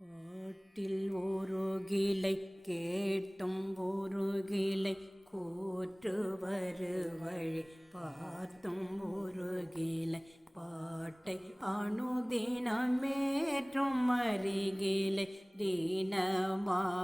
பாட்டில் ஒரு கிளை கேட்டும் ஒரு கிளை கூற்று வருவழி பார்த்தும் ஒரு கிளை பாட்டை அணுதினமேற்றும் அருகிலை தீனமானம்.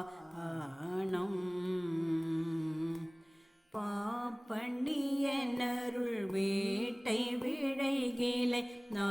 பாப்பண்டியனருள் வேட்டை விழைகிலை நாக்கின்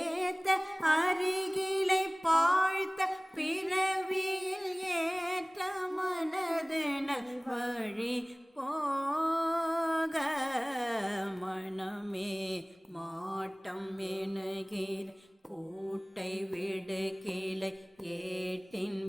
ஏத்த அருகிலை பாழ்த்த பிறவியில் ஏற்ற மனதினல் வழி போக மனமே மாட்டம் எனுகிற கூட்டை விடுகிலை ஏட்டின்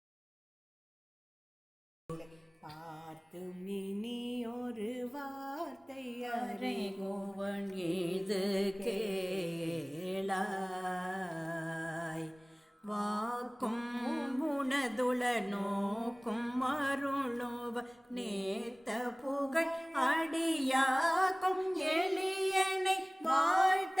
உனதுள நோக்கும் அருளுவ நேத்த புகழ் அடியாக்கும் எளியனை வாழ்த்த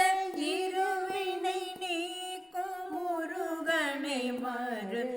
இருவினை நீக்கும் முருகனை மறுவாயோ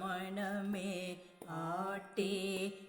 மனமே ஆட்டி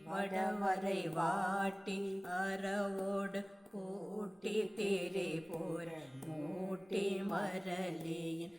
வடவரை வாட்டி அறவோடு கூட்டி திரி போர மூட்டி மரலியின்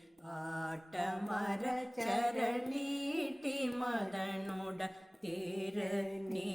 ஆட்ட சரணீட்டி மதனுட திரு நீ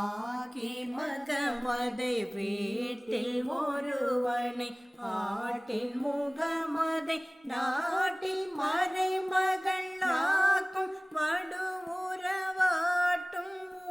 ஆகி மகமதை வீட்டில் ஒருவனை ஆட்டின் முகமதை நாட்டில் மறை மகள் ஆக்கும் வடுவுறவாட்டும்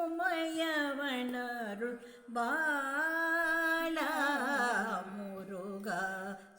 உமையவனருள் பா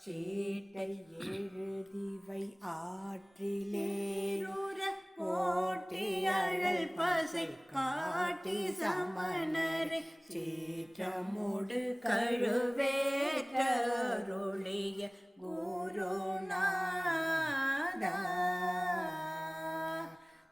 சீட்டை எழுதிவை ஆற்றிலேருர போட்டி அழல் பசை காட்டி சமணரை. சீற்றமுடு கழுவேற்றருளிய குருநாதா.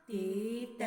தீர்த்த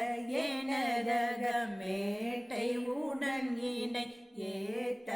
எனரக மேட்டை உடன் இணை ஏத்த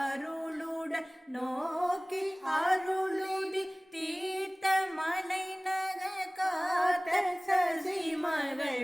அருளுடன் நோக்கி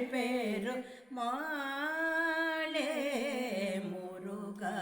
பேரு மாலே முருகா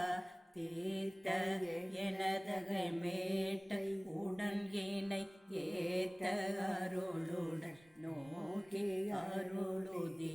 தீர்த்த எனதகை மேட்டை உடன் இணை ஏத்த அருளுடன் நோக்கி அருளுதி.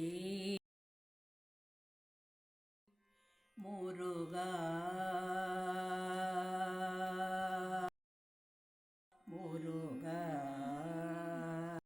முருகா